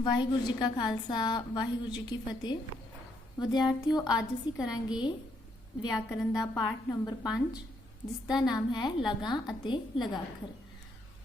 ਵਾਹਿਗੁਰੂ ਜੀ ਕਾ ਖਾਲਸਾ, ਵਾਹਿਗੁਰੂ ਜੀ ਕੀ ਫਤਿਹ। ਵਿਦਿਆਰਥੀਓ, ਅੱਜ ਅਸੀਂ ਕਰਾਂਗੇ ਵਿਆਕਰਨ ਦਾ ਪਾਠ ਨੰਬਰ 5 ਜਿਸ ਦਾ ਨਾਮ ਹੈ ਲਗਾ ਅਤੇ ਲਗਾਖਰ।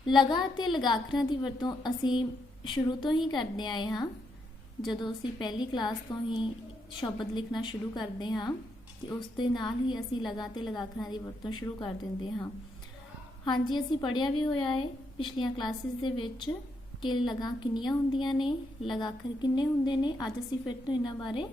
ਲਗਾ ਅਤੇ ਲਗਾਖਰਾਂ ਦੀ ਵਰਤੋਂ ਅਸੀਂ ਸ਼ੁਰੂ ਤੋਂ ਹੀ ਕਰਦੇ ਆਏ ਹਾਂ। ਜਦੋਂ ਅਸੀਂ ਪਹਿਲੀ ਕਲਾਸ ਤੋਂ ਹੀ ਸ਼ਬਦ ਲਿਖਣਾ ਸ਼ੁਰੂ ਕਰਦੇ ਹਾਂ, ਤੇ ਉਸ ਦੇ ਨਾਲ ਹੀ ਅਸੀਂ ਲਗਾ ਤੇ ਲਗਾਖਰਾਂ ਦੀ ਵਰਤੋਂ ਸ਼ੁਰੂ ਕਰ ਦਿੰਦੇ ਹਾਂ। ਹਾਂਜੀ, ਅਸੀਂ ਪੜਿਆ ਵੀ ਹੋਇਆ ਹੈ ਪਿਛਲੀਆਂ ਕਲਾਸਿਸ ਦੇ ਵਿੱਚ। ਕਿ ਲਗਾਂ ਕਿੰਨੀਆਂ ਹੁੰਦੀਆਂ ਨੇ ਲਗਾਖਰ ਕਿੰਨੇ ਹੁੰਦੇ ਨੇ, ਅੱਜ ਅਸੀਂ ਫਿਰ ਤੋਂ ਇਹਨਾਂ ਬਾਰੇ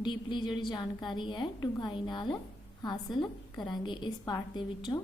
ਡੀਪਲੀ ਜਿਹੜੀ ਜਾਣਕਾਰੀ ਹੈ, ਡੂੰਘਾਈ ਨਾਲ ਹਾਸਲ ਕਰਾਂਗੇ ਇਸ ਪਾਠ ਦੇ ਵਿੱਚੋਂ।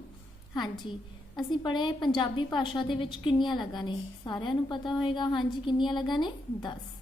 ਹਾਂਜੀ, ਅਸੀਂ ਪੜ੍ਹਿਆ ਪੰਜਾਬੀ ਭਾਸ਼ਾ ਦੇ ਵਿੱਚ ਕਿੰਨੀਆਂ ਲਗਾਂ ਨੇ? ਸਾਰਿਆਂ ਨੂੰ ਪਤਾ ਹੋਏਗਾ। ਹਾਂਜੀ, ਕਿੰਨੀਆਂ ਲਗਾਂ ਨੇ? 10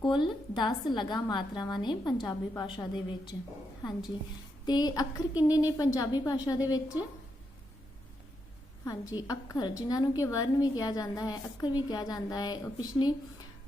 ਕੁੱਲ 10 ਲਗਾ ਮਾਤਰਾਵਾਂ ਨੇ ਪੰਜਾਬੀ ਭਾਸ਼ਾ ਦੇ ਵਿੱਚ। ਹਾਂਜੀ, ਤੇ ਅੱਖਰ ਕਿੰਨੇ ਨੇ ਪੰਜਾਬੀ ਭਾਸ਼ਾ ਦੇ ਵਿੱਚ? ਹਾਂਜੀ, ਅੱਖਰ, ਜਿਨ੍ਹਾਂ ਨੂੰ ਕਿ ਵਰਨ ਵੀ ਕਿਹਾ ਜਾਂਦਾ ਹੈ, ਅੱਖਰ ਵੀ ਕਿਹਾ ਜਾਂਦਾ ਹੈ। ਉਹ ਪਿਛਲੀ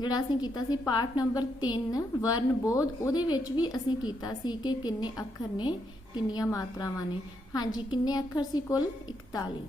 ਜਿਹੜਾ ਅਸੀਂ ਕੀਤਾ ਸੀ ਪਾਠ ਨੰਬਰ 3 ਵਰਨ ਬੋਧ, ਉਹਦੇ ਵਿੱਚ ਵੀ ਅਸੀਂ ਕੀਤਾ ਸੀ ਕਿ ਕਿੰਨੇ ਅੱਖਰ ਨੇ, ਕਿੰਨੀਆਂ ਮਾਤਰਾਵਾਂ ਨੇ। ਹਾਂਜੀ, ਕਿੰਨੇ ਅੱਖਰ ਸੀ ਕੁੱਲ? 41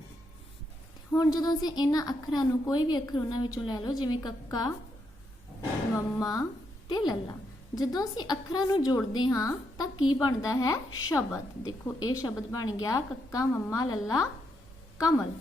ਹੁਣ ਜਦੋਂ ਅਸੀਂ ਇਹਨਾਂ ਅੱਖਰਾਂ ਨੂੰ ਕੋਈ ਵੀ ਅੱਖਰ ਉਹਨਾਂ ਵਿੱਚੋਂ ਲੈ ਲਓ, ਜਿਵੇਂ ਕੱਕਾ, ਮੰਮਾ ਤੇ ਲੱਲਾ। ਜਦੋਂ ਅਸੀਂ ਅੱਖਰਾਂ ਨੂੰ ਜੋੜਦੇ ਹਾਂ, ਤਾਂ ਕੀ ਬਣਦਾ ਹੈ? ਸ਼ਬਦ। ਦੇਖੋ, ਇਹ ਸ਼ਬਦ ਬਣ ਗਿਆ ਕੱਕਾ, ਮੰਮਾ, ਲੱਲਾ ਕਮਲ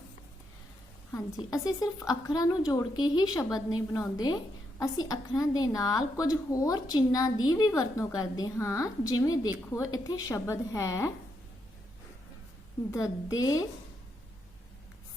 ਹਾਂਜੀ, ਅਸੀਂ ਸਿਰਫ ਅੱਖਰਾਂ ਨੂੰ ਜੋੜ ਕੇ ਹੀ ਸ਼ਬਦ ਨਹੀਂ ਬਣਾਉਂਦੇ। ਅਸੀਂ ਅੱਖਰਾਂ ਦੇ ਨਾਲ ਕੁਝ ਹੋਰ ਚਿੰਨਾਂ ਦੀ ਵੀ ਵਰਤੋਂ ਕਰਦੇ ਹਾਂ। ਜਿਵੇਂ ਦੇਖੋ, ਇੱਥੇ ਸ਼ਬਦ ਹੈ, ਦੱਦੇ,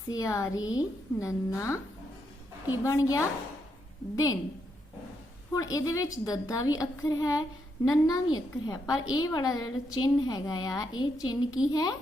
ਸਿਆਰੀ, ਨੰਨਾ, ਕੀ ਬਣ ਗਿਆ? ਦਿਨ। ਹੁਣ ਇਹਦੇ ਵਿੱਚ ਦੱਦਾ ਵੀ ਅੱਖਰ ਹੈ, ਨੰਨਾ ਵੀ ਅੱਖਰ ਹੈ, ਪਰ ਇਹ ਵਾਲਾ ਜਿਹੜਾ ਚਿੰਨ ਹੈਗਾ ਆ, ਇਹ ਚਿੰਨ ਕੀ ਹੈ?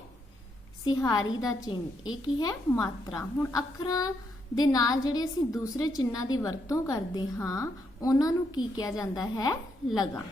ਸਿਹਾਰੀ ਦਾ ਚਿੰਨ ਇਹ ਕੀ ਹੈ? ਮਾਤਰਾ। ਹੁਣ ਅੱਖਰਾਂ ਦੇ ਨਾਲ ਜਿਹੜੇ ਅਸੀਂ ਦੂਸਰੇ ਚਿੰਨਾਂ ਦੀ ਵਰਤੋਂ ਕਰਦੇ ਹਾਂ, ਉਹਨਾਂ ਨੂੰ ਕੀ ਕਿਹਾ ਜਾਂਦਾ ਹੈ? ਲਗਾ।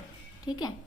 ਠੀਕ ਹੈ?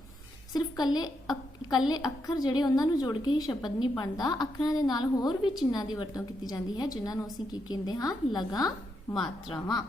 ਸਿਰਫ ਕੱਲੇ ਅਕ- ਕੱਲੇ ਅੱਖਰ ਜਿਹੜੇ ਉਹਨਾਂ ਨੂੰ ਜੋੜ ਕੇ ਹੀ ਸ਼ਬਦ ਨਹੀਂ ਬਣਦਾ। ਅੱਖਰਾਂ ਦੇ ਨਾਲ ਹੋਰ ਵੀ ਚਿੰਨਾਂ ਦੀ ਵਰਤੋਂ ਕੀਤੀ ਜਾਂਦੀ ਹੈ, ਜਿਨ੍ਹਾਂ ਨੂੰ ਅਸੀਂ ਕੀ ਕਹਿੰਦੇ ਹਾਂ? ਲਗਾ ਮਾਤਰਾਵਾਂ।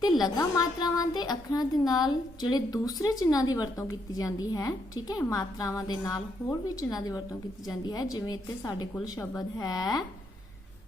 ਤੇ ਲਗਾ ਮਾਤਰਾਵਾਂ ਤੇ ਅੱਖਰਾਂ ਦੇ ਨਾਲ ਜਿਹੜੇ ਦੂਸਰੇ ਚਿੰਨਾਂ ਦੀ ਵਰਤੋਂ ਕੀਤੀ ਜਾਂਦੀ ਹੈ, ਠੀਕ ਹੈ? ਮਾਤਰਾਵਾਂ ਦੇ ਨਾਲ ਹੋਰ ਵੀ ਚਿੰਨਾਂ ਦੀ ਵਰਤੋਂ ਕੀਤੀ ਜਾਂਦੀ ਹੈ, ਜਿਵੇਂ ਇੱਥੇ ਸਾਡੇ ਕੋਲ ਸ਼ਬਦ ਹੈ,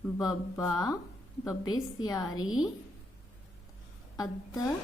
ਬੱਬਾ, ਬੱਬੇ ਸਿਆਰੀ ਅੱਧਕ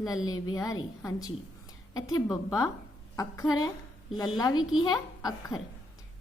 ਲੱਲੇ ਬਿਹਾਰੀ। ਹਾਂਜੀ। ਇੱਥੇ ਬੱਬਾ, ਅੱਖਰ ਹੈ। ਲੱਲਾ ਵੀ ਕੀ ਹੈ? ਅੱਖਰ।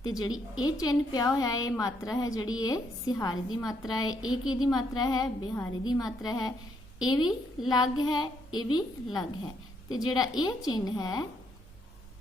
ਤੇ ਜਿਹੜੀ ਇਹ ਚਿੰਨ ਪਿਆ ਹੋਇਆ ਹੈ ਇਹ ਮਾਤਰਾ ਹੈ ਜਿਹੜੀ ਇਹ ਸਿਹਾਰੀ ਦੀ ਮਾਤਰਾ ਹੈ। ਇਹ ਕਿਹਦੀ ਮਾਤਰਾ ਹੈ? ਬਿਹਾਰੀ ਦੀ ਮਾਤਰਾ ਹੈ। ਇਹ ਵੀ ਲੱਗ ਹੈ, ਇਹ ਵੀ ਲੱਗ ਹੈ। ਤੇ ਜਿਹੜਾ ਇਹ ਚਿੰਨ ਹੈ,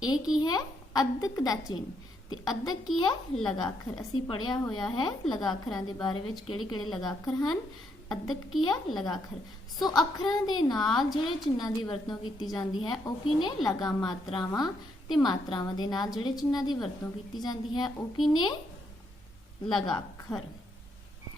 ਇਹ ਕੀ ਹੈ? ਅੱਧਕ ਦਾ ਚਿੰਨ ਤੇ ਅੱਧਕ ਕੀ ਹੈ? ਲਗਾਖਰ। ਅਸੀਂ ਪੜਿਆ ਹੋਇਆ ਹੈ ਲਗਾਖਰਾਂ ਦੇ ਬਾਰੇ ਵਿੱਚ ਕਿਹੜੇ ਕਿਹੜੇ ਲਗਾਖਰ ਹਨ? ਅੱਧਕ ਕੀ ਹੈ? ਲਗਾਖਰ। ਸੋ ਅੱਖਰਾਂ ਦੇ ਨਾਲ ਜਿਹੜੇ ਚਿੰਨਾਂ ਦੀ ਵਰਤੋਂ ਕੀਤੀ ਜਾਂਦੀ ਹੈ, ਉਹ ਕੀ ਨੇ ਲਗਾ ਮਾਤਰਾਵਾਂ। ਤੇ ਮਾਤਰਾਵਾਂ ਦੇ ਨਾਲ ਜਿਹੜੇ ਚਿੰਨਾਂ ਦੀ ਵਰਤੋਂ ਕੀਤੀ ਜਾਂਦੀ ਹੈ, ਉਹ ਕੀ ਨੇ ਲਗਾਖਰ।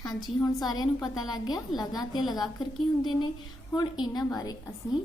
ਹਾਂਜੀ, ਹੁਣ ਸਾਰਿਆਂ ਨੂੰ ਪਤਾ ਲੱਗ ਗਿਆ, ਲਗਾ ਤੇ ਲਗਾਖਰ ਕੀ ਹੁੰਦੇ ਨੇ? ਹੁਣ ਇਹਨਾਂ ਬਾਰੇ ਅਸੀਂ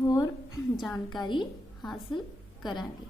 ਹੋਰ ਜਾਣਕਾਰੀ ਹਾਸਲ ਕਰਾਂਗੇ।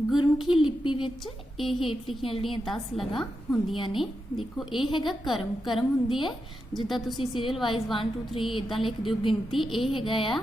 ਗੁਰਮੁਖੀ ਲਿਪੀ ਵਿੱਚ ਇਹ ਹੇਠ ਲਿਖੀਆਂ ਜਿਹੜੀਆਂ 10 ਲਗਾ ਹੁੰਦੀਆਂ ਨੇ, ਦੇਖੋ, ਇਹ ਹੈਗਾ ਕਰਮ। ਕਰਮ ਹੁੰਦੀ ਹੈ, ਜਿੱਦਾਂ ਤੁਸੀਂ ਸੀਰੀਅਲ ਵਾਈਜ਼ 1 2 3 ਇਦਾਂ ਲਿਖ ਦਿਓ, ਗਿਣਤੀ, ਇਹ ਹੈਗਾ ਆ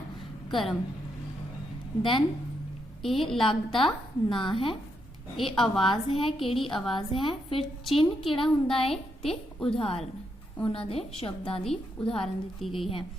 ਕਰਮ। ਦੈਨ ਇਹ ਲੱਗਦਾ ਨਾ ਹੈ। ਇਹ ਆਵਾਜ਼ ਹੈ, ਕਿਹੜੀ ਆਵਾਜ਼ ਹੈ? ਫਿਰ ਚਿੰਨ ਕਿਹੜਾ ਹੁੰਦਾ ਹੈ ਤੇ ਉਦਾਹਰਨ। ਉਹਨਾਂ ਦੇ ਸ਼ਬਦਾਂ ਦੀ ਉਦਾਹਰਨ ਦਿੱਤੀ ਗਈ ਹੈ।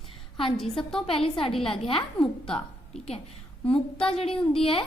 ਹਾਂਜੀ, ਸਭ ਤੋਂ ਪਹਿਲੀ ਸਾਡੀ ਲੱਗ ਹੈ ਮੁਕਤਾ, ਠੀਕ ਹੈ। ਮੁਕਤਾ ਜਿਹੜੀ ਹੁੰਦੀ ਹੈ,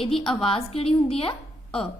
ਇਹਦੀ ਆਵਾਜ਼ ਕਿਹੜੀ ਹੁੰਦੀ ਹੈ? ਅ।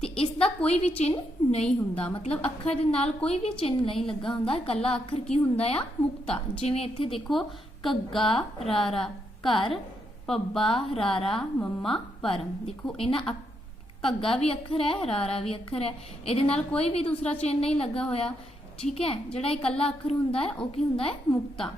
ਤੇ ਇਸ ਦਾ ਕੋਈ ਵੀ ਚਿੰਨ ਨਹੀਂ ਹੁੰਦਾ। ਮਤਲਬ ਅੱਖਰ ਦੇ ਨਾਲ ਕੋਈ ਵੀ ਚਿੰਨ ਨਹੀਂ ਲੱਗਾ ਹੁੰਦਾ। ਇਕੱਲਾ ਅੱਖਰ ਕੀ ਹੁੰਦਾ ਆ? ਮੁਕਤਾ। ਜਿਵੇਂ ਇੱਥੇ ਦੇਖੋ ਕੱਗਾ ਰਾਰਾ, ਘਰ ਪੱਬਾ ਰਾਰਾ, ਮੰਮਾ, ਪਰਮ। ਦੇਖੋ, ਇਹਨਾਂ ਅੱਖ- ਕੱਗਾ ਵੀ ਅੱਖਰ ਹੈ, ਰਾਰਾ ਵੀ ਅੱਖਰ ਹੈ। ਇਹਦੇ ਨਾਲ ਕੋਈ ਵੀ ਦੂਸਰਾ ਚਿੰਨ ਨਹੀਂ ਲੱਗਾ ਹੋਇਆ। ਠੀਕ ਹੈ? ਜਿਹੜਾ ਇਕੱਲਾ ਅੱਖਰ ਹੁੰਦਾ ਹੈ, ਉਹ ਕੀ ਹੁੰਦਾ ਹੈ? ਮੁਕਤਾ।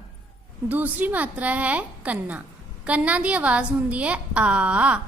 ਦੂਸਰੀ ਮਾਤਰਾ ਹੈ ਕੰਨਾ। ਕੰਨਾਂ ਦੀ ਆਵਾਜ਼ ਹੁੰਦੀ ਹੈ ਆ।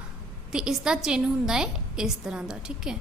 ਤੇ ਇਸ ਦਾ ਚਿੰਨ ਹੁੰਦਾ ਹੈ ਇਸ ਤਰ੍ਹਾਂ ਦਾ, ਠੀਕ ਹੈ?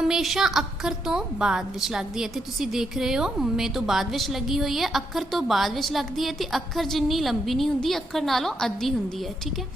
ਹਮੇਸ਼ਾ ਅੱਖਰ ਤੋਂ ਬਾਅਦ ਵਿੱਚ ਲੱਗਦੀ ਹੈ। ਇੱਥੇ ਤੁਸੀਂ ਦੇਖ ਰਹੇ ਹੋ, ਮੇ ਤੋਂ ਬਾਅਦ ਵਿੱਚ ਲੱਗੀ ਹੋਈ ਹੈ। ਅੱਖਰ ਤੋਂ ਬਾਅਦ ਵਿੱਚ ਲੱਗਦੀ ਹੈ ਤੇ ਅੱਖਰ ਜਿੰਨੀ ਲੰਬੀ ਨਹੀਂ ਹੁੰਦੀ, ਅੱਖਰ ਨਾਲੋਂ ਅੱਧੀ ਹੁੰਦੀ ਹੈ, ਠੀਕ ਹੈ?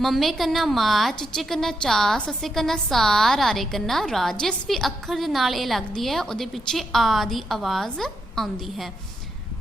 ਮੰਮੇ ਕੰਨਾ ਮਾ, ਚਿੱਚੇ ਕੰਨਾ ਚਾ, ਸੱਸੇ ਕੰਨਾ ਸਾ, ਰਾਰੇ ਕੰਨਾ ਰਾ ਵੀ ਅੱਖਰ ਦੇ ਨਾਲ ਇਹ ਲੱਗਦੀ ਹੈ, ਉਹਦੇ ਪਿੱਛੇ ਆ ਦੀ ਆਵਾਜ਼ ਆਉਂਦੀ ਹੈ।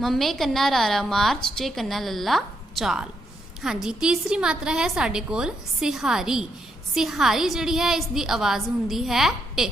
ਮੰਮੇ ਕੰਨਾ ਰਾਰਾ ਮਾਰ ਚਿੱਚੇ ਕੰਨਾ ਲੱਲਾ ਚਾਲ। ਹਾਂਜੀ, ਤੀਸਰੀ ਮਾਤਰਾ ਹੈ ਸਾਡੇ ਕੋਲ ਸਿਹਾਰੀ। ਸਿਹਾਰੀ ਜਿਹੜੀ ਹੈ ਇਸ ਦੀ ਆਵਾਜ਼ ਹੁੰਦੀ ਹੈ ਏ।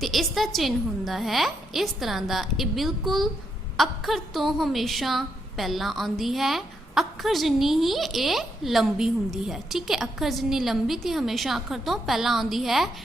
ਤੇ ਇਸ ਦਾ ਚਿੰਨ ਹੁੰਦਾ ਹੈ, ਇਸ ਤਰ੍ਹਾਂ ਦਾ। ਇਹ ਬਿਲਕੁਲ ਅੱਖਰ ਤੋਂ ਹਮੇਸ਼ਾ ਪਹਿਲਾਂ ਆਉਂਦੀ ਹੈ। ਅੱਖਰ ਜਿੰਨੀ ਹੀ ਇਹ ਲੰਬੀ ਹੁੰਦੀ ਹੈ, ਠੀਕ ਹੈ? ਅੱਖਰ ਜਿੰਨੀ ਲੰਬੀ ਤੇ ਹਮੇਸ਼ਾ ਅੱਖਰ ਤੋਂ ਪਹਿਲਾਂ ਆਉਂਦੀ ਹੈ।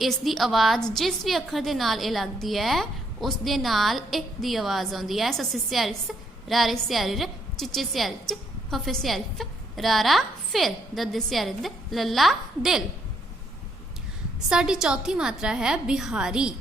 ਇਸ ਦੀ ਆਵਾਜ਼ ਜਿਸ ਵੀ ਅੱਖਰ ਦੇ ਨਾਲ ਇਹ ਲੱਗਦੀ ਹੈ, ਉਸ ਦੇ ਨਾਲ ਇਹ ਦੀ ਆਵਾਜ਼ ਆਉਂਦੀ ਹੈ। ਸੱਸੇ ਸਿਆਰੀ ਸ, ਰਾਰੇ ਰਾਰਾ, ਫਿਰ ਦੱਦੇ ਸਿਆਰੀ ਲੱਲਾ, ਦਿਲ। ਸਾਡੀ ਚੌਥੀ ਮਾਤਰਾ ਹੈ ਬਿਹਾਰੀ।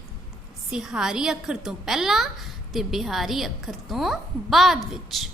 ਸਿਹਾਰੀ ਅੱਖਰ ਤੋਂ ਪਹਿਲਾਂ ਤੇ ਬਿਹਾਰੀ ਅੱਖਰ ਤੋਂ ਬਾਅਦ ਵਿੱਚ।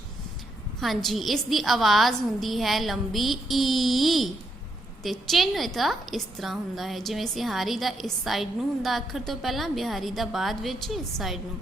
ਹਾਂਜੀ, ਇਸ ਦੀ ਆਵਾਜ਼ ਹੁੰਦੀ ਹੈ ਲੰਬੀ ਈ। ਤੇ ਚਿੰਨ੍ਹ ਇਹਦਾ ਇਸ ਤਰ੍ਹਾਂ ਹੁੰਦਾ ਹੈ। ਜਿਵੇਂ ਸਿਹਾਰੀ ਦਾ ਇਸ ਸਾਈਡ ਨੂੰ ਹੁੰਦਾ ਅੱਖਰ ਤੋਂ ਪਹਿਲਾਂ, ਬਿਹਾਰੀ ਦਾ ਬਾਅਦ ਵਿੱਚ ਇਸ ਸਾਈਡ ਨੂੰ।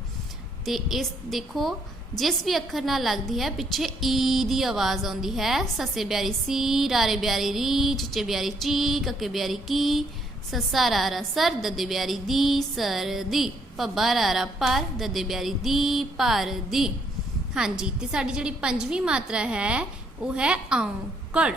ਤੇ ਇਸ ਦੇਖੋ ਜਿਸ ਵੀ ਅੱਖਰ ਨਾਲ ਲੱਗਦੀ ਹੈ, ਪਿੱਛੇ ਈ ਦੀ ਆਵਾਜ਼ ਆਉਂਦੀ ਹੈ। ਸੱਸੇ ਬਿਆਰੀ ਸੀ, ਰਾਰੇ ਬਿਆਰੀ ਰੀ, ਚਿੱਚੇ ਬਿਆਰੀ ਚੀ, ਕੱਕੇ ਬਿਆਰੀ ਕੀ। ਸੱਸਾ ਰਾਰਾ ਸਰ, ਦਦੇ ਬਿਆਰੀ ਦੀ, ਸਰ ਦੀ। ਪੱਬਾ ਰਾਰਾ ਪਰ, ਦਦੇ ਬਿਆਰੀ ਦੀ, ਪਰ ਦੀ। ਹਾਂਜੀ, ਤੇ ਸਾਡੀ ਜਿਹੜੀ ਪੰਜਵੀਂ ਮਾਤਰਾ ਹੈ, ਉਹ ਹੈ ਔਂਕੜ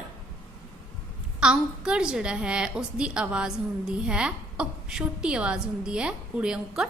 ਔਂਕੜ ਜਿਹੜਾ ਹੈ ਉਸ ਦੀ ਆਵਾਜ਼ ਹੁੰਦੀ ਹੈ, ਉਹ ਛੋਟੀ ਆਵਾਜ਼ ਹੁੰਦੀ ਹੈ ਉੜੇ ਔਂਕੜ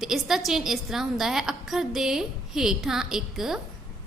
ਤੇ ਇਸ ਦਾ ਚਿੰਨ ਇਸ ਤਰ੍ਹਾਂ ਹੁੰਦਾ ਹੈ। ਅੱਖਰ ਦੇ ਹੇਠਾਂ ਇੱਕ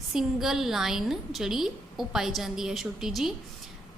ਸਿੰਗਲ ਲਾਈਨ ਜਿਹੜੀ ਉਹ ਪਾਈ ਜਾਂਦੀ ਹੈ ਛੋਟੀ ਜੀ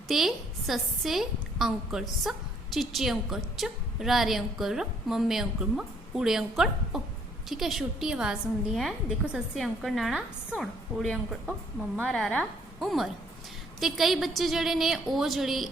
ਤੇ ਸੱਸੇ ਔਂਕੜ ਸ ਚਿੱਚੇ ਔਂਕੜ ਚ ਰਾਰੇ ਔਂਕੜ ਰ ਮੰਮੇ ਔਂਕੜ ਮ ਉੜੇ ਔਂਕੜ ਉਹ ਠੀਕ ਹੈ, ਛੋਟੀ ਆਵਾਜ਼ ਹੁੰਦੀ ਹੈ। ਦੇਖੋ, ਸੱਸੇ ਔਂਕੜ ਨਾਣਾ, ਸੁਣ ਉੜੇ ਔਂਕੜ ਓ, ਮੰਮਾ, ਰਾਰਾ, ਉਮਰ। ਤੇ ਕਈ ਬੱਚੇ ਜਿਹੜੇ ਨੇ, ਉਹ ਜਿਹੜੀ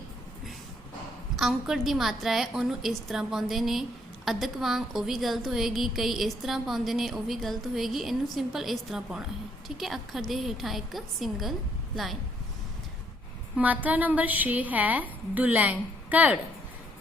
ਔਂਕੜ ਦੀ ਮਾਤਰਾ ਹੈ, ਉਹਨੂੰ ਇਸ ਤਰ੍ਹਾਂ ਪਾਉਂਦੇ ਨੇ। ਅਦਕ ਵਾਂਗ ਉਹ ਵੀ ਗਲਤ ਹੋਏਗੀ, ਕਈ ਇਸ ਤਰ੍ਹਾਂ ਪਾਉਂਦੇ ਨੇ, ਉਹ ਵੀ ਗਲਤ ਹੋਏਗੀ। ਇਹਨੂੰ ਸਿੰਪਲ ਇਸ ਤਰ੍ਹਾਂ ਪਾਉਣਾ ਹੈ। ਠੀਕ ਹੈ? ਅੱਖਰ ਦੇ ਹੇਠਾਂ ਇੱਕ ਸਿੰਗਲ ਲਾਈਨ ਮਾਤਰਾ ਨੰਬਰ 6 ਹੈ ਦੁਲੈਂਕੜ।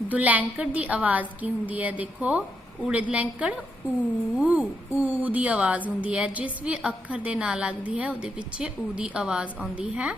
ਦੁਲੈਂਕੜ ਦੀ ਆਵਾਜ਼ ਕੀ ਹੁੰਦੀ ਹੈ? ਦੇਖੋ, ਊੜੇ ਦੁਲੈਂਕੜ, ਊ ਊ ਦੀ ਆਵਾਜ਼ ਹੁੰਦੀ ਹੈ। ਜਿਸ ਵੀ ਅੱਖਰ ਦੇ ਨਾਲ ਲੱਗਦੀ ਹੈ, ਉਹਦੇ ਪਿੱਛੇ ਊ ਦੀ ਆਵਾਜ਼ ਆਉਂਦੀ ਹੈ।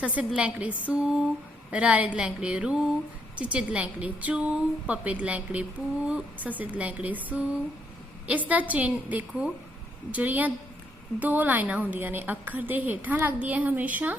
ਸਸੇ ਦਲੈਂਕੜੇ ਸੂ, ਰਾਰੇ ਦਲੈਂਕੜੇ ਰੂ ਚਿੱਚੇ ਲੈਂਕੜੇ ਚੂ ਪਪੇ ਲੈਂਕੜੇ ਪੂ ਸਸੇ ਲੈਂਕੜੇ ਸੂ ਇਸ ਦਾ ਚਿੰਨ ਦੇਖੋ, ਜਿਹੜੀਆਂ ਦੋ ਲਾਈਨਾਂ ਹੁੰਦੀਆਂ ਨੇ, ਅੱਖਰ ਦੇ ਹੇਠਾਂ ਲੱਗਦੀ ਹੈ ਹਮੇਸ਼ਾ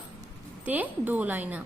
ਤੇ ਦੋ ਲਾਈਨਾਂ।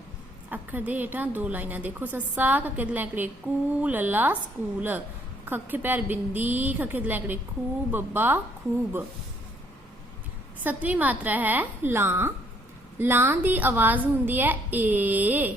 ਅੱਖਰ ਦੇ ਹੇਠਾਂ ਦੋ ਲਾਈਨਾਂ। ਦੇਖੋ ਸੱਸਾ ਕੱਕੇ ਲੈਂਕੜੇ ਕੂ, ਲੱਲਾ, ਸਕੂਲ। ਖੱਖੇ ਪੈਰ ਬਿੰਦੀ, ਖੱਖੇ ਲੈਂਕੜੇ ਖੂ, ਬੱਬਾ, ਖੂਬ। ਸਤਵੀਂ ਮਾਤਰਾ ਹੈ ਲਾਂ। ਲਾਂ ਦੀ ਆਵਾਜ਼ ਹੁੰਦੀ ਹੈ ਏ।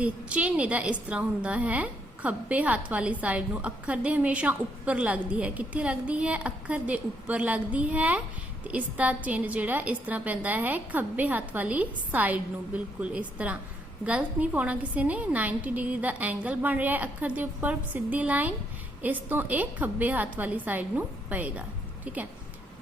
ਤੇ ਚਿੰਨ੍ਹ ਇਹਦਾ ਇਸ ਤਰ੍ਹਾਂ ਹੁੰਦਾ ਹੈ। ਖੱਬੇ ਹੱਥ ਵਾਲੀ ਸਾਈਡ ਨੂੰ ਅੱਖਰ ਦੇ ਹਮੇਸ਼ਾ ਉੱਪਰ ਲੱਗਦੀ ਹੈ। ਕਿੱਥੇ ਲੱਗਦੀ ਹੈ? ਅੱਖਰ ਦੇ ਉੱਪਰ ਲੱਗਦੀ ਹੈ। ਤੇ ਇਸ ਦਾ ਚਿੰਨ੍ਹ ਜਿਹੜਾ ਇਸ ਤਰ੍ਹਾਂ ਪੈਂਦਾ ਹੈ, ਖੱਬੇ ਹੱਥ ਵਾਲੀ ਸਾਈਡ ਨੂੰ। ਬਿਲਕੁਲ ਇਸ ਤਰ੍ਹਾਂ। ਗਲਤ ਨਹੀਂ ਪਾਉਣਾ ਕਿਸੇ ਨੇ। 90 ਡਿਗਰੀ ਦਾ ਐਂਗਲ ਬਣ ਰਿਹਾ ਹੈ ਅੱਖਰ ਦੇ ਉੱਪਰ, ਸਿੱਧੀ ਲਾਈਨ ਇਸ ਤੋਂ ਇਹ ਖੱਬੇ ਹੱਥ ਵਾਲੀ ਸਾਈਡ ਨੂੰ ਪਏਗਾ। ਠੀਕ ਹੈ?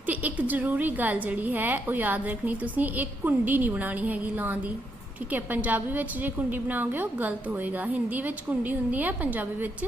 ਤੇ ਇੱਕ ਜ਼ਰੂਰੀ ਗੱਲ ਜਿਹੜੀ ਹੈ, ਉਹ ਯਾਦ ਰੱਖਣੀ ਤੁਸੀਂ ਇੱਕ ਕੁੰਡੀ ਨਹੀਂ ਬਣਾਣੀ ਹੈਗੀ ਲਾਂ ਦੀ। ਠੀਕ ਹੈ ਪੰਜਾਬੀ ਵਿੱਚ ਜੇ ਕੁੰਡੀ ਬਣਾਓਗੇ ਉਹ ਗਲਤ ਹੋਏਗਾ ਹਿੰਦੀ ਵਿੱਚ ਕੁੰਡੀ ਹੁੰਦੀ ਹੈ ਪੰਜਾਬੀ ਵਿੱਚ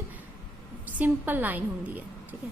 ਸਿੰਪਲ ਲਾਈਨ ਹੁੰਦੀ ਹੈ ਠੀਕ ਹੈ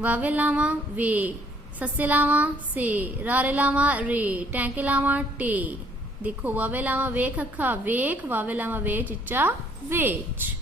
ਵਾਵੇ ਲਾਵਾਂ ਵੇ ਸੱਸੇ ਲਾਵਾਂ ਸੇ ਰਾਰੇ ਲਾਵਾਂ ਰੇ ਟੈਂਕੇ ਲਾਵਾਂ ਟੇ ਦੇਖੋ ਵਾਵੇ ਲਾਵਾਂ ਵੇਖ ਅੱਖਾ ਵੇਖ ਵਾਵੇ ਲਾਵਾਂ ਵੇ ਚਿੱਚਾ ਵੇਚ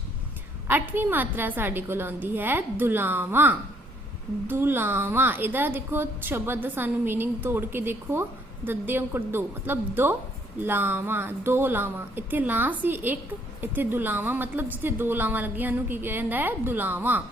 ਅੱਠਵੀਂ ਮਾਤਰਾ ਸਾਡੇ ਕੋਲ ਆਉਂਦੀ ਹੈ ਦੁਲਾਵਾਂ ਦੁਲਾਵਾਂ ਇਹਦਾ ਦੇਖੋ ਸ਼ਬਦ ਦਾ ਸਾਨੂੰ मीनिंग ਤੋੜ ਕੇ ਦੇਖੋ ਦੱਦੇ ਅੰਕੜ ਦੋ ਮਤਲਬ ਦੋ ਲਾਵਾਂ, ਦੋ ਲਾਵਾਂ। ਇੱਥੇ ਲਾਂ ਸੀ ਇੱਕ, ਇੱਥੇ ਦੁਲਾਵਾਂ, ਮਤਲਬ ਜਿੱਥੇ ਦੋ ਲਾਵਾਂ ਲੱਗੀਆਂ, ਉਹਨੂੰ ਕੀ ਕਿਹਾ ਜਾਂਦਾ ਹੈ? ਦੁਲਾਵਾਂ।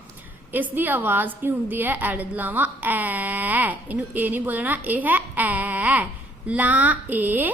ਇਸ ਦੀ ਆਵਾਜ਼ ਕੀ ਹੁੰਦੀ ਹੈ? ਐੜੇ ਦੁਲਾਵਾਂ। ਐ। ਇਹਨੂੰ ਇਹ ਨਹੀਂ ਬੋਲਣਾ, ਇਹ ਹੈ ਐ। ਲਾਂ ਏ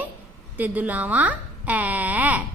ਤੇ ਦੁਲਾਵਾਂ ਐ।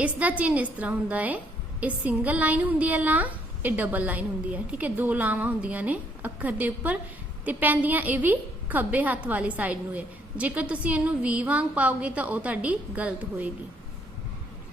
ਇਸ ਦਾ ਚਿੰਨ ਇਸ ਤਰ੍ਹਾਂ ਹੁੰਦਾ ਹੈ। ਇਹ ਸਿੰਗਲ ਲਾਈਨ ਹੁੰਦੀ ਹੈ ਲਾਂ, ਇਹ ਡਬਲ ਲਾਈਨ ਹੁੰਦੀ ਹੈ। ਠੀਕ ਹੈ, ਦੋ ਲਾਵਾਂ ਹੁੰਦੀਆਂ ਨੇ ਅੱਖਰ ਦੇ ਉੱਪਰ ਤੇ ਪੈਂਦੀਆਂ ਇਹ ਵੀ ਖੱਬੇ ਹੱਥ ਵਾਲੀ ਸਾਈਡ ਨੂੰ ਹੈ ਜੇਕਰ ਤੁਸੀਂ ਇਹਨੂੰ ਵੀ ਵਾਂਗ ਪਾਓਗੇ ਤਾਂ ਉਹ ਤੁਹਾਡੀ ਗਲਤ ਹੋਏਗੀ।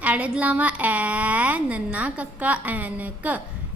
ਐੜਦਲਾਵਾ ਐ, ਨੰਨਾ ਕੱਕਾ ਐਨਕ।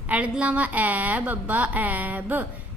ਐੜਦਲਾਵਾ ਐ, ਬੱਬਾ ਐਬ।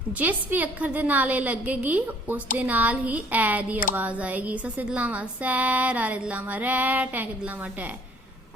ਜਿਸ ਵੀ ਅੱਖਰ ਦੇ ਨਾਲ ਇਹ ਲੱਗੇਗੀ, ਉਸ ਦੇ ਨਾਲ ਹੀ ਐ ਦੀ ਆਵਾਜ਼ ਆਏਗੀ। ਸਸਿਦਲਾਵਾ ਸੈ ਰਾਰੇਦਲਾਵਾ ਰੈ ਟੈਂਕਦਲਾਵਾ ਟੈ।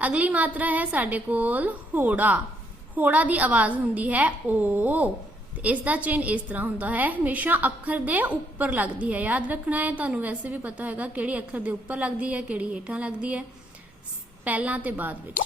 ਅਗਲੀ ਮਾਤਰਾ ਹੈ ਸਾਡੇ ਕੋਲ ਹੋੜਾ। ਹੋੜਾ ਦੀ ਆਵਾਜ਼ ਹੁੰਦੀ ਹੈ ਓ। ਇਸ ਦਾ ਚਿੰਨ ਇਸ ਤਰ੍ਹਾਂ ਹੁੰਦਾ ਹੈ, ਹਮੇਸ਼ਾ ਅੱਖਰ ਦੇ ਉੱਪਰ ਲੱਗਦੀ ਹੈ। ਯਾਦ ਰੱਖਣਾ ਹੈ, ਤੁਹਾਨੂੰ ਵੈਸੇ ਵੀ ਪਤਾ ਹੋਏਗਾ ਕਿਹੜੀ ਅੱਖਰ ਦੇ ਉੱਪਰ ਲੱਗਦੀ ਹੈ, ਕਿਹੜੀ ਹੇਠਾਂ ਲੱਗਦੀ ਹੈ ਪਹਿਲਾਂ ਤੇ ਬਾਅਦ ਵਿੱਚ।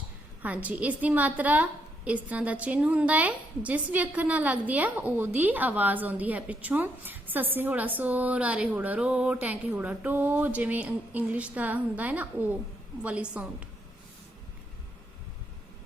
ਹਾਂਜੀ ਇਸ ਦੀ ਮਾਤਰਾ ਇਸ ਤਰ੍ਹਾਂ ਦਾ ਚਿੰਨ ਹੁੰਦਾ ਹੈ, ਜਿਸ ਵੀ ਅੱਖਰ ਨਾਲ ਲੱਗਦੀ ਹੈ, ਉਹਦੀ ਆਵਾਜ਼ ਆਉਂਦੀ ਹੈ ਪਿੱਛੋਂ। ਸੱਸੇ ਹੋੜਾ ਸੋ ਰਾਰੇ ਹੋੜਾ ਰੋ ਟੈਂਕੇ ਹੋੜਾ ਟੋ, ਜਿਵੇਂ ਇੰਗਲਿਸ਼ ਦਾ ਹੁੰਦਾ ਹੈ ਨਾ, ਉਹ ਵਾਲੀ ਸਾਊਂਡ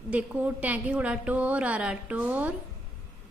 ਦੇਖੋ, ਟੈਂਕੇ ਹੋੜਾ ਟੋ ਰਾਰਾ ਟੋਰ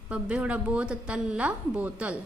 ਬੱਬੇ ਹੋੜਾ ਬੋਤ ਤੱਲਾ ਬੋਤਲ।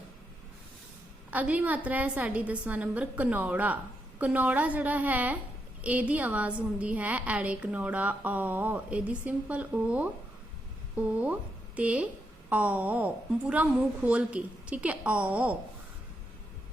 ਅਗਲੀ ਮਾਤਰਾ ਹੈ ਸਾਡੀ 10ਵਾਂ ਨੰਬਰ, ਕਨੌੜਾ। ਕਨੌੜਾ ਜਿਹੜਾ ਹੈ, ਇਹਦੀ ਆਵਾਜ਼ ਹੁੰਦੀ ਹੈ ਐੜੇ ਕਨੌੜਾ, ਔ। ਇਹਦੀ ਸਿੰਪਲ ਓ ਓ ਤੇ ਔ। ਪੂਰਾ ਮੂੰਹ ਖੋਲ ਕੇ, ਠੀਕ ਹੈ, ਔ।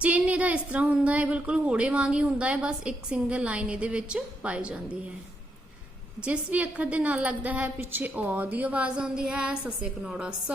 ਚਿੰਨ ਇਹਦਾ ਇਸ ਤਰ੍ਹਾਂ ਹੁੰਦਾ ਹੈ, ਬਿਲਕੁਲ ਹੋੜੇ ਵਾਂਗ ਹੀ ਹੁੰਦਾ ਹੈ, ਬਸ ਇੱਕ ਸਿੰਗਲ ਲਾਈਨ ਇਹਦੇ ਵਿੱਚ ਪਾਈ ਜਾਂਦੀ ਹੈ। ਜਿਸ ਵੀ ਅੱਖਰ ਦੇ ਨਾਲ ਲੱਗਦਾ ਹੈ, ਪਿੱਛੇ ਔ ਦੀ ਆਵਾਜ਼ ਆਉਂਦੀ ਹੈ, ਸੱਸੇ ਕਨੋੜਾ ਸੋ,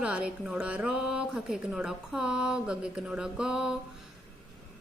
ਰਾਰੇ ਕਨੋੜਾ ਰੋ, ਖਖੇ ਕਨੋੜਾ ਖਾ, ਗੱਗੇ ਕਨੋੜਾ ਗੋ।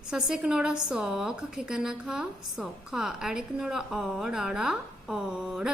ਸੱਸੇ ਕਨੋੜਾ ਸੋ, ਖਖੇ ਕਨਾ ਖਾ ਸੌਖਾ ਐੜੇ ਕਨੋੜਾ ਔੜ, ਆੜਾ ਔੜ।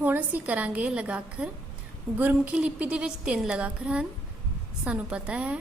ਹੁਣ ਅਸੀਂ ਕਰਾਂਗੇ ਲਗਾਖਰ। ਗੁਰਮੁਖੀ ਲਿਪੀ ਦੇ ਵਿੱਚ ਤਿੰਨ ਲਗਾਖਰ ਹਨ। ਸਾਨੂੰ ਪਤਾ ਹੈ,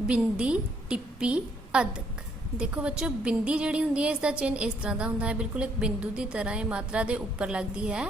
ਬਿੰਦੀ, ਟਿੱਪੀ, ਅਦਕ। ਦੇਖੋ ਬੱਚੋ ਬਿੰਦੀ ਜਿਹੜੀ ਹੁੰਦੀ ਹੈ, ਇਸ ਦਾ ਚਿੰਨ ਇਸ ਤਰ੍ਹਾਂ ਦਾ ਹੁੰਦਾ ਹੈ। ਬਿਲਕੁਲ ਇੱਕ ਬਿੰਦੂ ਦੀ ਤਰ੍ਹਾਂ ਇਹ ਮਾਤਰਾ ਦੇ ਉੱਪਰ ਲੱਗਦੀ ਹੈ।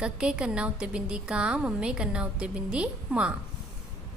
ਕੱਕੇ ਕੰਨਾਂ ਉੱਤੇ ਬਿੰਦੀ, ਕਾਂ, ਮੰਮੇ ਕੰਨਾਂ ਉੱਤੇ ਬਿੰਦੀ, ਮਾਂ।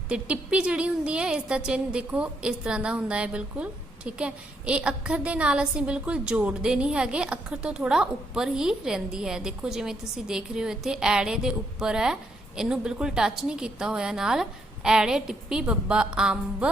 ਤੇ ਟਿੱਪੀ ਜਿਹੜੀ ਹੁੰਦੀ ਹੈ, ਇਸ ਦਾ ਚਿੰਨ ਦੇਖੋ, ਇਸ ਤਰ੍ਹਾਂ ਦਾ ਹੁੰਦਾ ਹੈ ਬਿਲਕੁਲ, ਠੀਕ ਹੈ। ਇਹ ਅੱਖਰ ਦੇ ਨਾਲ ਅਸੀਂ ਬਿਲਕੁਲ ਜੋੜਦੇ ਨਹੀਂ ਹੈਗੇ, ਅੱਖਰ ਤੋਂ ਥੋੜਾ ਉੱਪਰ ਹੀ ਰਹਿੰਦੀ ਹੈ। ਦੇਖੋ, ਜਿਵੇਂ ਤੁਸੀਂ ਦੇਖ ਰਹੇ ਹੋ, ਇੱਥੇ ਐੜੇ ਦੇ ਉੱਪਰ ਹੈ। ਇਹਨੂੰ ਬਿਲਕੁਲ ਟੱਚ ਨਹੀਂ ਕੀਤਾ ਹੋਇਆ ਨਾਲ। ਐੜੇ, ਟਿੱਪੀ, ਬੱਬਾ, ਅੰਬ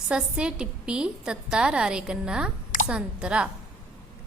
ਸੱਸੇ ਟਿੱਪੀ ਤੱਤਾ ਰਾਰੇ ਕੰਨਾ ਸੰਤਰਾ।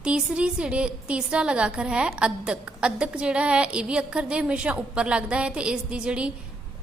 ਤੀਸਰੀ ਜਿਹੜੇ ਤੀਸਰਾ ਲਗਾਖਰ ਹੈ ਅਦਕ ਅਦਕ ਜਿਹੜਾ ਹੈ, ਇਹ ਵੀ ਅੱਖਰ ਦੇ ਹਮੇਸ਼ਾ ਉੱਪਰ ਲੱਗਦਾ ਹੈ ਤੇ ਇਸ ਦੀ ਜਿਹੜੀ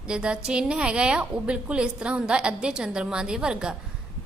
ਜਿਹਦਾ ਚਿੰਨ ਹੈਗਾ ਆ, ਉਹ ਬਿਲਕੁਲ ਇਸ ਤਰ੍ਹਾਂ ਹੁੰਦਾ ਹੈ, ਅੱਧੇ ਚੰਦਰਮਾ ਦੇ ਵਰਗਾ।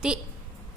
ਤੇ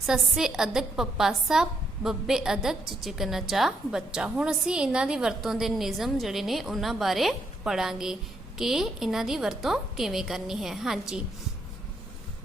ਸੱਸੇ ਅਦਕ ਪਪਾਸਾ, ਬੱਬੇ ਅਦਕ ਚਿਚਕਨਾ ਚਾ ਬੱਚਾ। ਹੁਣ ਅਸੀਂ ਇਹਨਾਂ ਦੀ ਵਰਤੋਂ ਦੇ ਨਿਯਮ ਜਿਹੜੇ ਨੇ, ਉਹਨਾਂ ਬਾਰੇ ਪੜਾਂਗੇ ਕਿ ਇਹਨਾਂ ਦੀ ਵਰਤੋਂ ਕਿਵੇਂ ਕਰਨੀ ਹੈ। ਹਾਂਜੀ।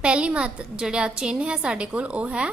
ਪਹਿਲੀ ਮਤ ਜਿਹੜਾ ਚਿੰਨ ਹੈ ਸਾਡੇ ਕੋਲ, ਉਹ ਹੈ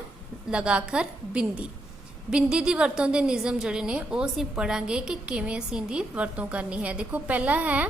ਲਗਾਖਰ ਬਿੰਦੀ। ਬਿੰਦੀ ਦੀ ਵਰਤੋਂ ਦੇ ਨਿਯਮ ਜਿਹੜੇ ਨੇ, ਉਹ ਅਸੀਂ ਪੜਾਂਗੇ ਕਿ ਕਿਵੇਂ ਅਸੀਂ ਇਹਦੀ ਵਰਤੋਂ ਕਰਨੀ ਹੈ। ਦੇਖੋ, ਪਹਿਲਾ ਹੈ,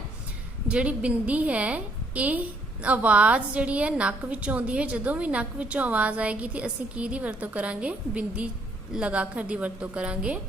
ਜਿਹੜੀ ਬਿੰਦੀ ਹੈ, ਇਹ ਆਵਾਜ਼ ਜਿਹੜੀ ਹੈ ਨੱਕ ਵਿੱਚੋਂ ਆਉਂਦੀ ਹੈ। ਜਦੋਂ ਵੀ ਨੱਕ ਵਿੱਚੋਂ ਆਵਾਜ਼ ਆਏਗੀ ਤੇ ਅਸੀਂ ਕੀ ਦੀ ਵਰਤੋਂ ਕਰਾਂਗੇ? ਬਿੰਦੀ, ਲਗਾਖਰ ਦੀ ਵਰਤੋਂ ਕਰਾਂਗੇ।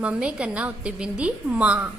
ਮੰਮੇ ਕੰਨਾ ਉੱਤੇ ਬਿੰਦੀ, ਮਾਂ।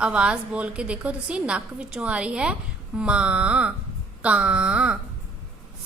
ਆਵਾਜ਼ ਬੋਲ ਕੇ ਦੇਖੋ, ਤੁਸੀਂ ਨੱਕ ਵਿੱਚੋਂ ਆ ਰਹੀ ਹੈ, ਮਾਂ, ਕਾਂ।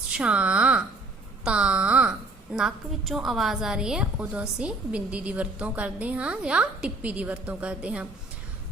ਛਾਂ, ਤਾਂ ਨੱਕ ਵਿੱਚੋਂ ਆਵਾਜ਼ ਆ ਰਹੀ ਹੈ, ਉਦੋਂ ਅਸੀਂ ਬਿੰਦੀ ਦੀ ਵਰਤੋਂ ਕਰਦੇ ਹਾਂ ਜਾਂ ਟਿੱਪੀ ਦੀ ਵਰਤੋਂ ਕਰਦੇ ਹਾਂ।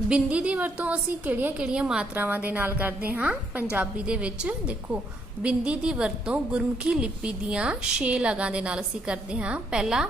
ਬਿੰਦੀ ਦੀ ਵਰਤੋਂ ਅਸੀਂ ਕਿਹੜੀਆਂ-ਕਿਹੜੀਆਂ ਮਾਤਰਾਵਾਂ ਦੇ ਨਾਲ ਕਰਦੇ ਹਾਂ? ਪੰਜਾਬੀ ਦੇ ਵਿੱਚ ਦੇਖੋ, ਬਿੰਦੀ ਦੀ ਵਰਤੋਂ ਗੁਰਮੁਖੀ ਲਿਪੀ ਦੀਆਂ 6 ਲਗਾਂ ਦੇ ਨਾਲ ਅਸੀਂ ਕਰਦੇ ਹਾਂ। ਪਹਿਲਾ,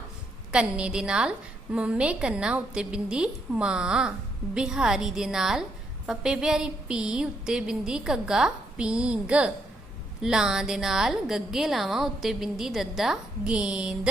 ਕੰਨੇ ਦੇ ਨਾਲ, ਮੰਮੇ ਕੰਨਾ ਉੱਤੇ ਬਿੰਦੀ, ਮਾਂ ਬਿਹਾਰੀ ਦੇ ਨਾਲ, ਪੱਪੇ ਬਿਹਾਰੀ ਪੀ ਉੱਤੇ ਬਿੰਦੀ ਕੱਗਾ ਪੀਂਗ ਲਾਂ ਦੇ ਨਾਲ ਗੱਗੇ ਲਾਵਾਂ ਉੱਤੇ ਬਿੰਦੀ ਦੱਦਾ ਗੇਂਦ।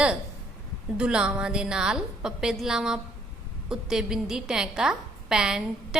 ਦੁਲਾਵਾਂ ਦੇ ਨਾਲ ਪੱਪੇ ਦਲਾਵਾਂ ਉੱਤੇ ਬਿੰਦੀ ਟੈਂਕਾ ਪੈਂਟ।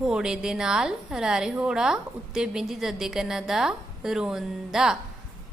ਹੋੜੇ ਦੇ ਨਾਲ ਰਾਰੇ ਹੋੜਾ ਉੱਤੇ ਬਿੰਦੀ ਦੱਦੇ ਕੰਨਾ ਦਾ ਰੋਂਦਾ।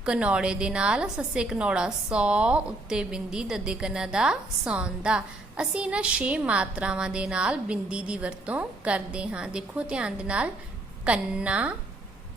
ਕਨੌੜੇ ਦੇ ਨਾਲ ਸੱਸੇ ਕਨੌੜਾ ਸੌ ਉੱਤੇ ਬਿੰਦੀ ਦੱਦੇ ਕੰਨਾ ਦਾ ਸੌਂਦਾ। ਅਸੀਂ ਇਹਨਾਂ 6 ਮਾਤਰਾਵਾਂ ਦੇ ਨਾਲ ਬਿੰਦੀ ਦੀ ਵਰਤੋਂ ਕਰਦੇ ਹਾਂ। ਦੇਖੋ ਧਿਆਨ ਦੇ ਨਾਲ ਕੰਨਾ,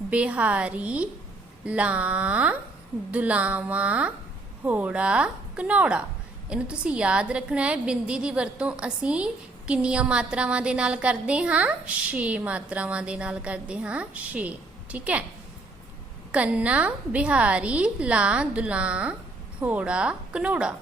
ਬਿਹਾਰੀ ਲਾਂ, ਦੁਲਾਵਾਂ, ਹੋੜਾ ਕਨੌੜਾ ਇਹਨੂੰ ਤੁਸੀਂ ਯਾਦ ਰੱਖਣਾ ਹੈ, ਬਿੰਦੀ ਦੀ ਵਰਤੋਂ ਅਸੀਂ ਕਿੰਨੀਆਂ ਮਾਤਰਾਵਾਂ ਦੇ ਨਾਲ ਕਰਦੇ ਹਾਂ? 6 ਮਾਤਰਾਵਾਂ ਦੇ ਨਾਲ ਕਰਦੇ ਹਾਂ 6 ਠੀਕ ਹੈ? ਕੰਨਾ, ਬਿਹਾਰੀ, ਲਾਂ, ਦੁਲਾਂ, ਹੋੜਾ ਕਨੌੜਾ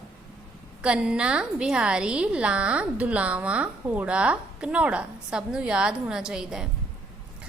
ਕੰਨਾ, ਬਿਹਾਰੀ, ਲਾਂ, ਦੁਲਾਵਾਂ, ਹੋੜਾ ਕਨੌੜਾ ਸਭ ਨੂੰ ਯਾਦ ਹੋਣਾ ਚਾਹੀਦਾ ਹੈ।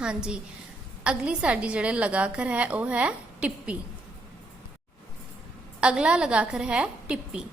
ਹਾਂਜੀ। ਅਗਲੀ ਸਾਡੀ ਜਿਹੜੇ ਲਗਾਖਰ ਹੈ, ਉਹ ਹੈ ਟਿੱਪੀ। ਅਗਲਾ ਲਗਾਖਰ ਹੈ ਟਿੱਪੀ।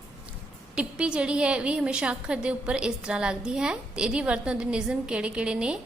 ਟਿੱਪੀ ਜਿਹੜੀ ਹੈ ਵੀ ਹਮੇਸ਼ਾ ਅੱਖਰ ਦੇ ਉੱਪਰ ਇਸ ਤਰ੍ਹਾਂ ਲੱਗਦੀ ਹੈ ਤੇ ਇਹਦੀ ਵਰਤੋਂ ਦੇ ਨਿਯਮ ਕਿਹੜੇ-ਕਿਹੜੇ ਨੇ?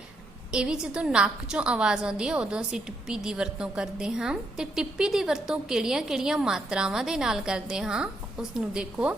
ਇਹ ਵੀ ਜਦੋਂ ਨੱਕ ਚੋਂ ਆਵਾਜ਼ ਆਉਂਦੀ ਹੈ, ਉਦੋਂ ਅਸੀਂ ਟਿੱਪੀ ਦੀ ਵਰਤੋਂ ਕਰਦੇ ਹਾਂ। ਤੇ ਟਿੱਪੀ ਦੀ ਵਰਤੋਂ ਕਿਹੜੀਆਂ-ਕਿਹੜੀਆਂ ਮਾਤਰਾਵਾਂ ਦੇ ਨਾਲ ਕਰਦੇ ਹਾਂ ਉਸ ਨੂੰ ਦੇਖੋ।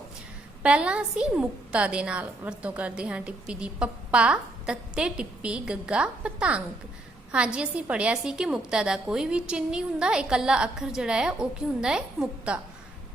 ਪਹਿਲਾਂ ਅਸੀਂ ਮੁਕਤਾ ਦੇ ਨਾਲ ਵਰਤੋਂ ਕਰਦੇ ਹਾਂ, ਟਿੱਪੀ ਦੀ ਪੱਪਾ, ਤੱਤੇ ਟਿੱਪੀ, ਗੱਗਾ, ਪਤੰਗ। ਹਾਂਜੀ, ਅਸੀਂ ਪੜਿਆ ਸੀ ਕਿ ਮੁਕਤਾ ਦਾ ਕੋਈ ਵੀ ਚਿੰਨ ਨਹੀਂ ਹੁੰਦਾ, ਇਕੱਲਾ ਅੱਖਰ ਜਿਹੜਾ ਹੈ, ਉਹ ਕੀ ਹੁੰਦਾ ਹੈ? ਮੁਕਤਾ।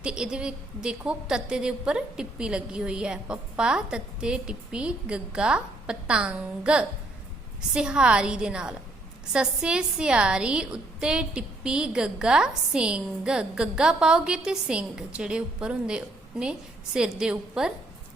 ਤੇ ਇਹਦੇ ਵਿੱਚ ਦੇਖੋ, ਤੱਤੇ ਦੇ ਉੱਪਰ ਟਿੱਪੀ ਲੱਗੀ ਹੋਈ ਹੈ। ਪੱਪਾ, ਤੱਤੇ, ਟਿੱਪੀ, ਗੱਗਾ, ਪਤੰਗ। ਸਿਹਾਰੀ ਦੇ ਨਾਲ। ਸੱਸੇ ਸਿਆਰੀ ਉੱਤੇ ਟਿੱਪੀ, ਗੱਗਾ ਸਿੰਘ ਗੱਗਾ ਪਾਓਗੇ ਤੇ ਸਿੰਘ ਜਿਹੜੇ ਉੱਪਰ ਹੁੰਦੇ ਨੇ, ਸਿਰ ਦੇ ਉੱਪਰ,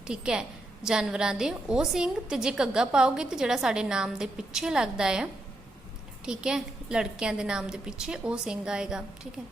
ਠੀਕ ਹੈ। ਜਾਨਵਰਾਂ ਦੇ, ਉਹ ਸਿੰਘ ਤੇ ਜੇ ਗੱਗਾ ਪਾਓਗੇ ਤੇ ਜਿਹੜਾ ਸਾਡੇ ਨਾਮ ਦੇ ਪਿੱਛੇ ਲੱਗਦਾ ਹੈ ਠੀਕ ਹੈ, ਲੜਕਿਆਂ ਦੇ ਨਾਮ ਦੇ ਪਿੱਛੇ ਉਹ ਸਿੰਘ ਆਏਗਾ, ਠੀਕ ਹੈ।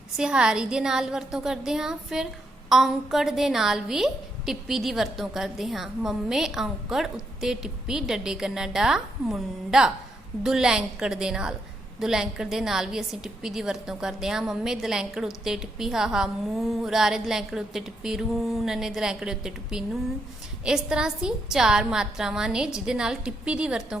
ਸਿਹਾਰੀ ਦੇ ਨਾਲ ਵਰਤੋਂ ਕਰਦੇ ਹਾਂ, ਫਿਰ ਔਂਕੜ ਦੇ ਨਾਲ ਵੀ ਟਿੱਪੀ ਦੀ ਵਰਤੋਂ ਕਰਦੇ ਹਾਂ। ਮੰਮੇ ਔਂਕੜ, ਉੱਤੇ ਟਿੱਪੀ, ਡੱਡੇ ਕੰਨਾ ਡਾ ਮੁੰਡਾ, ਦੁਲੈਂਕੜ ਦੇ ਨਾਲ। ਦੁਲੈਂਕੜ ਦੇ ਨਾਲ ਵੀ ਅਸੀਂ ਟਿੱਪੀ ਦੀ ਵਰਤੋਂ ਕਰਦੇ ਹਾਂ। ਮੰਮੇ ਦੁਲੈਂਕੜ, ਉੱਤੇ ਟਿੱਪੀ, ਹਾਹਾ, ਮੂੰਹ, ਰਾਰੇ ਦੁਲੈਂਕੜ, ਉੱਤੇ ਟਿੱਪੀ, ਰੂ, ਨੰਨੇ ਦੁਲੈਂਕੜ, ਉੱਤੇ ਟਿੱਪੀ ਨੂੰ ਇਸ ਤਰ੍ਹਾਂ ਅਸੀਂ ਚਾਰ ਮਾਤਰਾਵਾਂ ਨੇ ਜਿਹਦੇ ਨਾਲ ਟਿੱਪੀ ਦੀ ਵਰਤੋਂ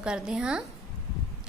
ਕਰਦੇ ਹਾਂ।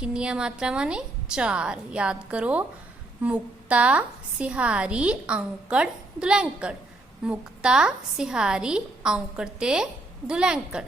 ਕਿੰਨੀਆਂ ਮਾਤਰਾਵਾਂ ਨੇ? ਚਾਰ। ਯਾਦ ਕਰੋ, ਮੁਕਤਾ, ਸਿਹਾਰੀ, ਅੰਕੜ, ਦੁਲੈਂਕੜ। ਮੁਕਤਾ, ਸਿਹਾਰੀ ਔਂਕੜ ਤੇ ਦੁਲੈਂਕੜ।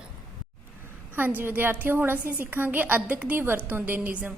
ਹਾਂਜੀ, ਵਿਦਿਆਰਥੀਓ, ਹੁਣ ਅਸੀਂ ਸਿੱਖਾਂਗੇ ਅਦਕ ਦੀ ਵਰਤੋਂ ਦੇ ਨਿਯਮ।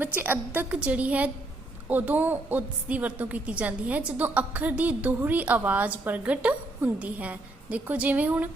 ਬੱਚੇ, ਅਦਕ ਜਿਹੜੀ ਹੈ, ਉਦੋਂ ਉਸ ਦੀ ਵਰਤੋਂ ਕੀਤੀ ਜਾਂਦੀ ਹੈ ਜਦੋਂ ਅੱਖਰ ਦੀ ਦੋਹਰੀ ਆਵਾਜ਼ ਪ੍ਰਗਟ ਹੁੰਦੀ ਹੈ। ਦੇਖੋ, ਜਿਵੇਂ ਹੁਣ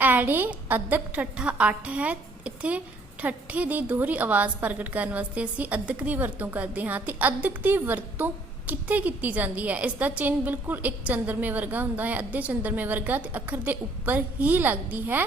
ਐੜੇ ਅਦਕ ਠੱਠਾ 8 ਹੈ, ਇੱਥੇ ਠੱਠੇ ਦੀ ਦੋਹਰੀ ਆਵਾਜ਼ ਪ੍ਰਗਟ ਕਰਨ ਵਾਸਤੇ ਅਸੀਂ ਅਦਕ ਦੀ ਵਰਤੋਂ ਕਰਦੇ ਹਾਂ ਤੇ ਅਦਕ ਦੀ ਵਰਤੋਂ ਕਿੱਥੇ ਕੀਤੀ ਜਾਂਦੀ ਹੈ? ਇਸ ਦਾ ਚਿੰਨ ਬਿਲਕੁਲ ਇੱਕ ਚੰਦਰਮੇ ਵਰਗਾ ਹੁੰਦਾ ਹੈ, ਅੱਧੇ ਚੰਦਰਮੇ ਵਰਗਾ ਤੇ ਅੱਖਰ ਦੇ ਉੱਪਰ ਹੀ ਲੱਗਦੀ ਹੈ।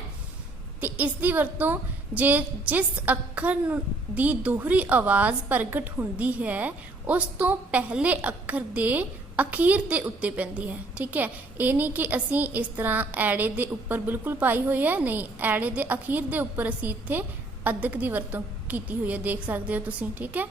ਤੇ ਇਸ ਦੀ ਵਰਤੋਂ ਜੇ ਜਿਸ ਅੱਖਰ ਦੀ ਦੋਹਰੀ ਆਵਾਜ਼ ਪ੍ਰਗਟ ਹੁੰਦੀ ਹੈ, ਉਸ ਤੋਂ ਪਹਿਲੇ ਅੱਖਰ ਦੇ ਅਖੀਰ ਦੇ ਉੱਤੇ ਪੈਂਦੀ ਹੈ। ਠੀਕ ਹੈ? ਇਹ ਨਹੀਂ ਕਿ ਅਸੀਂ ਇਸ ਤਰ੍ਹਾਂ ਐੜੇ ਦੇ ਉੱਪਰ ਬਿਲਕੁਲ ਪਾਈ ਹੋਈ ਹੈ, ਨਹੀਂ, ਐੜੇ ਦੇ ਅਖੀਰ ਦੇ ਉੱਪਰ ਅਸੀਂ ਇੱਥੇ ਅਦਕ ਦੀ ਵਰਤੋਂ ਕੀਤੀ ਹੋਈ ਹੈ, ਦੇਖ ਸਕਦੇ ਹੋ ਤੁਸੀਂ, ਠੀਕ ਹੈ?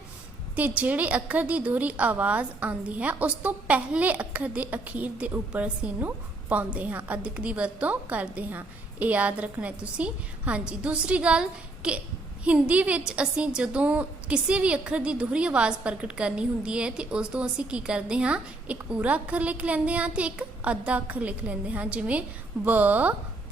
ਤੇ ਜਿਹੜੇ ਅੱਖਰ ਦੀ ਦੋਹਰੀ ਆਵਾਜ਼ ਆਉਂਦੀ ਹੈ, ਉਸ ਤੋਂ ਪਹਿਲੇ ਅੱਖਰ ਦੇ ਅਖੀਰ ਦੇ ਉੱਪਰ ਅਸੀਂ ਇਹਨੂੰ ਪਾਉਂਦੇ ਹਾਂ, ਅਦਕ ਦੀ ਵਰਤੋਂ ਕਰਦੇ ਹਾਂ। ਇਹ ਯਾਦ ਰੱਖਣਾ ਤੁਸੀਂ। ਹਾਂਜੀ, ਦੂਸਰੀ ਗੱਲ ਕਿ ਹਿੰਦੀ ਵਿੱਚ ਅਸੀਂ ਜਦੋਂ ਕਿਸੇ ਵੀ ਅੱਖਰ ਦੀ ਦੋਹਰੀ ਆਵਾਜ਼ ਪ੍ਰਗਟ ਕਰਨੀ ਹੁੰਦੀ ਹੈ, ਤੇ ਉਸ ਤੋਂ ਅਸੀਂ ਕੀ ਕਰਦੇ ਹਾਂ? ਇੱਕ ਪੂਰਾ ਅੱਖਰ ਲਿਖ ਲੈਂਦੇ ਹਾਂ ਤੇ ਇੱਕ ਅੱਧਾ ਅੱਖਰ ਲਿਖ ਲੈਂਦੇ ਹਾਂ, ਜਿਵੇਂ ਬ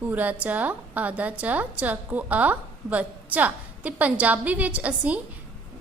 ਪੂਰਾ ਚਾ ਆਦਾ ਚਾ, ਚਾਕੋ ਆ, ਬੱਚਾ। ਤੇ ਪੰਜਾਬੀ ਵਿੱਚ ਅਸੀਂ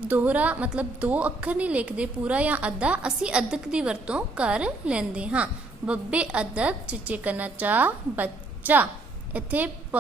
ਦੋਹਰਾ, ਮਤਲਬ ਦੋ ਅੱਖਰ ਨਹੀਂ ਲਿਖਦੇ, ਪੂਰਾ ਜਾਂ ਅੱਧਾ, ਅਸੀਂ ਅਦਕ ਦੀ ਵਰਤੋਂ ਕਰ ਲੈਂਦੇ ਹਾਂ। ਬੱਬੇ ਅਦਕ, ਚਿੱਚੇ ਕਨਾ ਚਾ, ਬੱਚਾ। ਇੱਥੇ ਪ,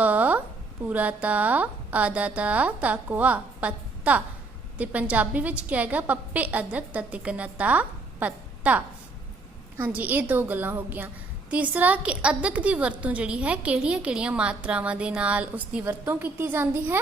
ਪੂਰਾ ਤਾ ਆਦਾ ਤਾ ਤਾਕਵਾ ਪੱਤਾ। ਤੇ ਪੰਜਾਬੀ ਵਿੱਚ ਕੀ ਹੈਗਾ ਪੱਪੇ ਅਦਕ, ਤਤੇ ਕਨਾ ਤਾ, ਪੱਤਾ। ਹਾਂਜੀ, ਇਹ ਦੋ ਗੱਲਾਂ ਹੋ ਗਈਆਂ। ਤੀਸਰਾ ਕਿ ਅਦਕ ਦੀ ਵਰਤੋਂ ਜਿਹੜੀ ਹੈ ਕਿਹੜੀਆਂ-ਕਿਹੜੀਆਂ ਮਾਤਰਾਵਾਂ ਦੇ ਨਾਲ ਉਸ ਦੀ ਵਰਤੋਂ ਕੀਤੀ ਜਾਂਦੀ ਹੈ?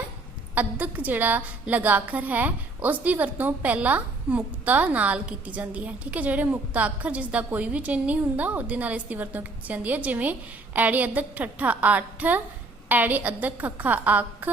ਅਦਕ ਜਿਹੜਾ ਲਗਾਖਰ ਹੈ ਉਸ ਦੀ ਵਰਤੋਂ ਪਹਿਲਾਂ ਮੁਕਤਾ ਨਾਲ ਕੀਤੀ ਜਾਂਦੀ ਹੈ। ਠੀਕ ਹੈ, ਜਿਹੜੇ ਮੁਕਤਾ ਅੱਖਰ ਜਿਸ ਦਾ ਕੋਈ ਵੀ ਚਿੰਨ੍ਹ ਨਹੀਂ ਹੁੰਦਾ, ਉਹਦੇ ਨਾਲ ਇਸ ਦੀ ਵਰਤੋਂ ਕੀਤੀ ਜਾਂਦੀ ਹੈ। ਜਿਵੇਂ, ਐੜੇ ਅਦਕ ਠੱਠਾ 8 ਐੜੇ ਅਦਕ ਖੱਖਾ ਅੱਖ,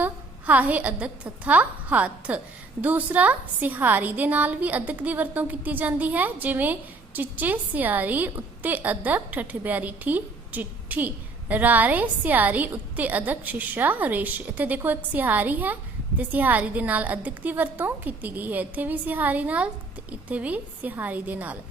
ਹਾਹੇ ਅਦਕ ਥੱਥਾ ਹੱਥ। ਦੂਸਰਾ, ਸਿਹਾਰੀ ਦੇ ਨਾਲ ਵੀ ਅਦਕ ਦੀ ਵਰਤੋਂ ਕੀਤੀ ਜਾਂਦੀ ਹੈ। ਜਿਵੇਂ ਚਿੱਚੇ ਸਿਆਰੀ ਉੱਤੇ ਅਦਕ ਠਠ ਬਿਆਰੀ ਠੀ, ਚਿੱਠੀ। ਰਾਰੇ ਸਿਆਰੀ ਉੱਤੇ ਅਦਕ ਸ਼ਿਸ਼ਾ ਰੇਸ਼। ਇੱਥੇ ਦੇਖੋ ਇੱਕ ਸਿਹਾਰੀ ਹੈ ਤੇ ਸਿਹਾਰੀ ਦੇ ਨਾਲ ਅਦਕ ਦੀ ਵਰਤੋਂ ਕੀਤੀ ਗਈ ਹੈ। ਇੱਥੇ ਵੀ ਸਿਹਾਰੀ ਨਾਲ ਤੇ ਇੱਥੇ ਵੀ ਸਿਹਾਰੀ ਦੇ ਨਾਲ।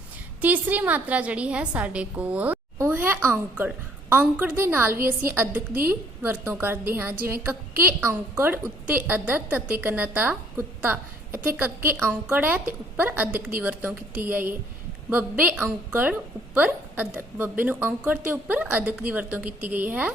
ਤੀਸਰੀ ਮਾਤਰਾ ਜਿਹੜੀ ਹੈ ਸਾਡੇ ਕੋਲ, ਉਹ ਹੈ ਔਂਕੜ ਔਂਕੜ ਦੇ ਨਾਲ ਵੀ ਅਸੀਂ ਅਦਕ ਦੀ ਵਰਤੋਂ ਕਰਦੇ ਹਾਂ। ਜਿਵੇਂ ਕੱਕੇ ਔਂਕੜ ਉੱਤੇ ਅਦਕ ਅਤੇ ਕਨਤਾ ਕੁੱਤਾ। ਇੱਥੇ ਕੱਕੇ ਔਂਕੜ ਹੈ ਤੇ ਉੱਪਰ ਅਦਕ ਦੀ ਵਰਤੋਂ ਕੀਤੀ ਗਈ ਹੈ। ਬੱਬੇ ਅੰਕੜ ਉੱਪਰ ਅਦਕ। ਬੱਬੇ ਨੂੰ ਔਂਕੜ ਤੇ ਉੱਪਰ ਅਦਕ ਦੀ ਵਰਤੋਂ ਕੀਤੀ ਗਈ ਹੈ।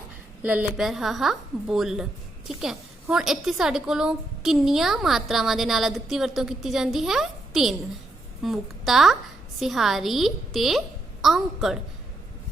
ਲੱਲੇ ਪੈਰ ਹਾਹਾ, ਬੋਲ। ਠੀਕ ਹੈ। ਹੁਣ ਇੱਥੇ ਸਾਡੇ ਕੋਲੋਂ ਕਿੰਨੀਆਂ ਮਾਤਰਾਵਾਂ ਦੇ ਨਾਲ ਅਦਕ ਦੀ ਵਰਤੋਂ ਕੀਤੀ ਜਾਂਦੀ ਹੈ? ਤਿੰਨ। ਮੁਕਤਾ, ਸਿਹਾਰੀ ਤੇ ਅੰਕੜ।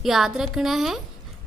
ਯਾਦ ਰੱਖਣਾ ਹੈ।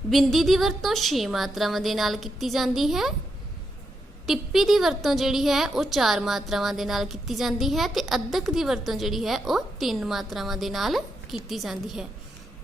ਬਿੰਦੀ ਦੀ ਵਰਤੋਂ ਛੇ ਮਾਤਰਾਵਾਂ ਦੇ ਨਾਲ ਕੀਤੀ ਜਾਂਦੀ ਹੈ। ਟਿੱਪੀ ਦੀ ਵਰਤੋਂ ਜਿਹੜੀ ਹੈ ਉਹ ਚਾਰ ਮਾਤਰਾਵਾਂ ਦੇ ਨਾਲ ਕੀਤੀ ਜਾਂਦੀ ਹੈ ਤੇ ਅਦਕ ਦੀ ਵਰਤੋਂ ਜਿਹੜੀ ਹੈ ਉਹ ਤਿੰਨ ਮਾਤਰਾਵਾਂ ਦੇ ਨਾਲ ਕੀਤੀ ਜਾਂਦੀ ਹੈ।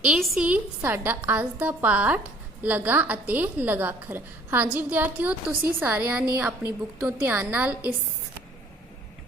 ਇਹ ਸੀ ਸਾਡਾ ਅੱਜ ਦਾ ਪਾਠ, ਲਗਾ ਅਤੇ ਲਗਾਖਰ। ਹਾਂਜੀ ਵਿਦਿਆਰਥੀਓ, ਤੁਸੀਂ ਸਾਰਿਆਂ ਨੇ ਆਪਣੀ ਬੁੱਕ ਤੋਂ ਧਿਆਨ ਨਾਲ ਇਸ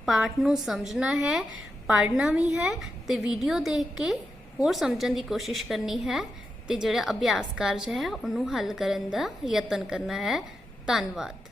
ਪਾਠ ਨੂੰ ਸਮਝਣਾ ਹੈ, ਪੜ੍ਹਨਾ ਵੀ ਹੈ ਤੇ ਵੀਡੀਓ ਦੇਖ ਕੇ ਹੋਰ ਸਮਝਣ ਦੀ ਕੋਸ਼ਿਸ਼ ਕਰਨੀ ਹੈ ਤੇ ਜਿਹੜਾ ਅਭਿਆਸ ਕਾਰਜ ਹੈ ਉਹਨੂੰ ਹੱਲ ਕਰਨ ਦਾ ਯਤਨ ਕਰਨਾ ਹੈ। ਧੰਨਵਾਦ।